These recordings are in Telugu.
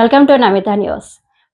Welcome to Namitha news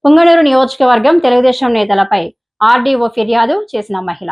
Punganur నియోజకవర్గం తెలుగుదేశం నేతలపై ఆర్డీఓ ఫిర్యాదు చేసిన మహిళ.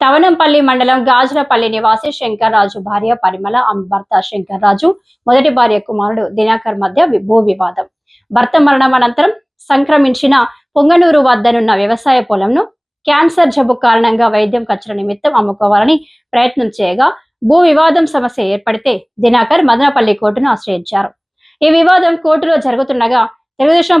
తవనంపల్లి మండలం గాజులపల్లి నివాసి శంకర్రాజు భార్య పరిమళ ఆమె భర్త శంకర్రాజు మొదటి భార్య కుమారుడు దినాకర్ మధ్య భూ వివాదం. భర్త మరణం అనంతరం సంక్రమించిన పొంగనూరు వద్దనున్న వ్యవసాయ పొలంను క్యాన్సర్ జబ్బు కారణంగా వైద్యం ఖర్చుల నిమిత్తం అమ్ముకోవాలని ప్రయత్నం చేయగా భూ వివాదం సమస్య ఏర్పడితే దినాకర్ మదనపల్లి కోర్టును ఆశ్రయించారు. ఈ వివాదం కోర్టులో జరుగుతుండగా తెలుగుదేశం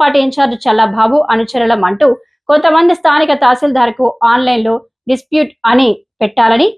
పార్టీ ఇన్ఛార్జ్ చల్లబాబు అనుచరులం అంటూ కొంతమంది స్థానిక తహసీల్దార్కు ఆన్లైన్లో డిస్ప్యూట్ అని పెట్టాలని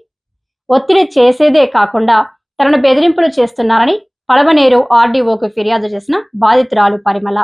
ఒత్తిడి చేసేదే కాకుండా తనను బెదిరింపులు చేస్తున్నారని పడవనేరు ఆర్డీఓకు ఫిర్యాదు చేసిన బాధితురాలు పరిమళ.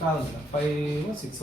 కాదు five six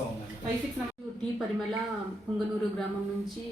T Parimala Punganur గ్రామం నుంచి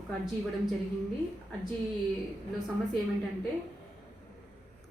ఒక అర్జీ ఇవ్వడం జరిగింది. అర్జీలో సమస్య ఏమిటంటే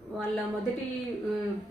వాళ్ళ మొదటి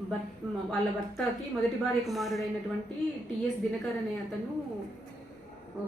భర్ వాళ్ళ భర్తకి మొదటి భార్య కుమారుడైనటువంటి టిఎస్ దినకర్ అనే అతను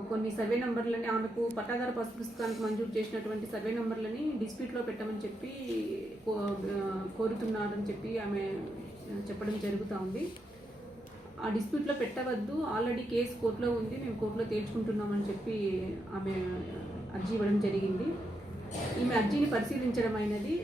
కొన్ని సర్వే నంబర్లని ఆమెకు పట్టాదార పసు పుస్తకానికి మంజూరు చేసినటువంటి సర్వే నంబర్లని డిస్ప్యూట్లో పెట్టమని చెప్పి కో- కోరుతున్నారని చెప్పి ఆమె చెప్పడం జరుగుతూ ఉంది. ఆ డిస్ప్యూట్లో పెట్టవద్దు. ఆల్రెడీ కేసు కోర్టులో ఉంది. మేము కోర్టులో తేల్చుకుంటున్నామని చెప్పి ఆమె అర్జీ ఇవ్వడం జరిగింది. ఈమె అర్జీని పరిశీలించడం అయినది.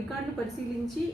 రికార్డులు పరిశీలించి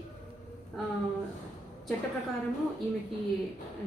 చట్ట ప్రకారము ఈమెకి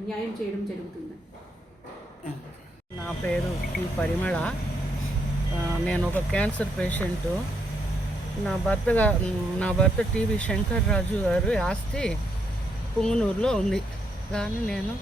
న్యాయం చేయడం జరుగుతుంది. నా పేరు పరిమళ. నేను ఒక క్యాన్సర్ పేషెంట్. నా భర్తగా నా భర్త టీవీ శంకర్ రాజు గారు ఆస్తి పుంగునూరులో ఉంది. కానీ నేను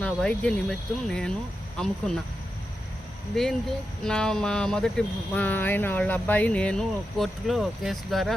నా వైద్య నిమిత్తం నేను అమ్ముకున్నా. దీనికి నా మా మొదటి మా ఆయన వాళ్ళ అబ్బాయి నేను కోర్టులో కేసు ద్వారా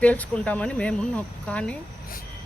తేల్చుకుంటామని మేము ఉన్నాం కానీ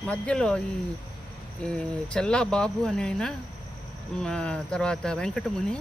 మధ్యలో ఈ చెల్లా బాబు అని ఆయన మా తర్వాత వెంకటముని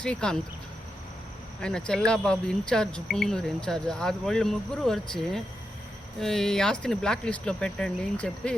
శ్రీకాంత్ ఆయన చెల్లాబాబు ఇన్ఛార్జ్ పుంగనూరు ఇన్ఛార్జ్ వాళ్ళు ముగ్గురు వచ్చి ఈ ఆస్తిని బ్లాక్ లిస్ట్లో పెట్టండి అని చెప్పి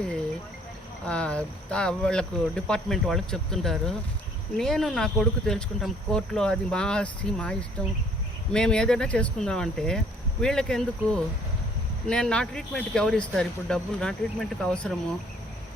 వాళ్ళకు డిపార్ట్మెంట్ వాళ్ళకి చెప్తుంటారు. నేను నా కొడుకు తెలుసుకుంటాం కోర్టులో అది మా ఆస్తి మా ఇష్టం. మేము ఏదైనా చేసుకుందామంటే వీళ్ళకి ఎందుకు నేను నా ట్రీట్మెంట్కి ఎవరు ఇస్తారు? ఇప్పుడు డబ్బులు నా ట్రీట్మెంట్కి అవసరము.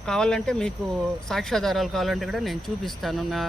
కావాలంటే మీకు సాక్ష్యాధారాలు కావాలంటే కూడా నేను చూపిస్తాను. నా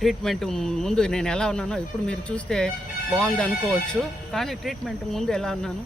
ట్రీట్మెంట్ ముందు నేను ఎలా ఉన్నానో ఇప్పుడు మీరు చూస్తే బాగుంది అనుకోవచ్చు. కానీ ట్రీట్మెంట్ ముందు ఎలా ఉన్నాను?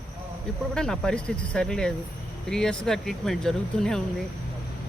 ఇప్పుడు కూడా నా పరిస్థితి సరిలేదు. త్రీ ఇయర్స్గా ట్రీట్మెంట్ జరుగుతూనే ఉంది.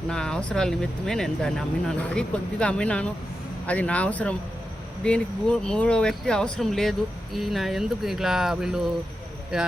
నా అవసరాల నిమిత్తమే నేను దాన్ని అమ్మినాను. అది కొద్దిగా అమ్మినాను. అది నా అవసరం. దీనికి మూడో వ్యక్తి అవసరం లేదు. ఈయన ఎందుకు ఇలా వీళ్ళు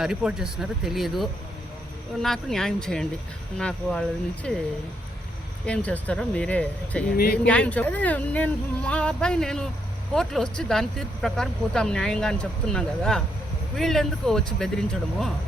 రిపోర్ట్ చేస్తున్నారో తెలియదు నాకు న్యాయం చేయండి. నాకు వాళ్ళ నుంచి ఏం చేస్తారో మీరే చేయండి న్యాయం చెప్ అదే నేను మా అబ్బాయి నేను కోర్టులో వచ్చి దాని తీర్పు ప్రకారం పోతాం న్యాయంగా అని చెప్తున్నాం కదా. వీళ్ళు ఎందుకు వచ్చి బెదిరించడము?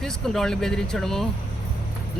తీసుకున్న వాళ్ళని బెదిరించడము?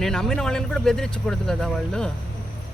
నేను అమ్మిన వాళ్ళని కూడా బెదిరించకూడదు కదా వాళ్ళు.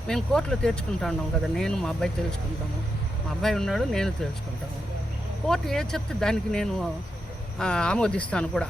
మేము కోర్టులో తీర్చుకుంటా ఉన్నాం కదా నేను మా అబ్బాయి తెలుసుకుంటాము. మా అబ్బాయి ఉన్నాడు నేను తెలుసుకుంటాము. కోర్టు ఏది చెప్తే దానికి నేను ఆమోదిస్తాను కూడా.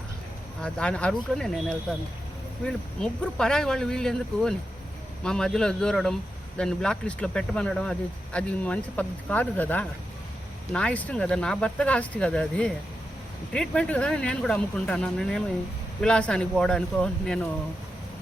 దాని ఆ రూట్లోనే నేను వెళ్తాను. వీళ్ళు ముగ్గురు పరాయి వాళ్ళు వీళ్ళు ఎందుకు అని. మా మధ్యలో దూరడం దాన్ని బ్లాక్ లిస్ట్లో పెట్టమనడం అది అది మంచి పద్ధతి కాదు కదా. నా ఇష్టం కదా నా భర్తగా ఆస్తి కదా అది. ట్రీట్మెంట్ కదా నేను కూడా అమ్ముకుంటాను. నేనేమి విలాసానికి పోవడానికో నేను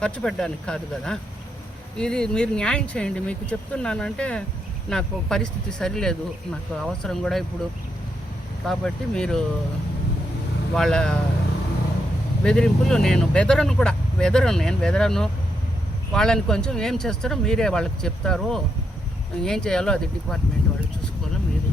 ఖర్చు పెట్టడానికి కాదు కదా. ఇది మీరు న్యాయం చేయండి. మీకు చెప్తున్నానంటే నాకు పరిస్థితి సరిలేదు. నాకు అవసరం కూడా ఇప్పుడు. కాబట్టి మీరు వాళ్ళ బెదిరింపులు నేను బెదరను కూడా. బెదరను నేను బెదరను. వాళ్ళని కొంచెం ఏం చేస్తారో మీరే వాళ్ళకి చెప్తారో ఏం చేయాలో అది డిపార్ట్మెంట్ వాళ్ళు చూసుకోవాలో మీరు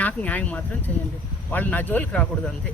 నాకు న్యాయం మాత్రం చేయండి. వాళ్ళు నా జోలికి రాకూడదు అంతే.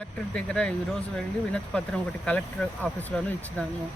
కలెక్టర్ దగ్గర ఈరోజు వెళ్ళి వినతి పత్రం ఒకటి కలెక్టర్ ఆఫీస్లోనూ ఇచ్చినాము.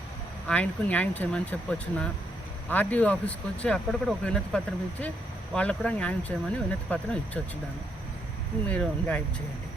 ఆయనకు న్యాయం చేయమని చెప్పొచ్చిన. ఆర్డీఓ ఆఫీస్కి వచ్చి అక్కడ కూడా ఒక వినతి పత్రం ఇచ్చి వాళ్ళకు కూడా న్యాయం చేయమని వినతి పత్రం ఇచ్చొచ్చినాను మీరు న్యాయం చేయండి.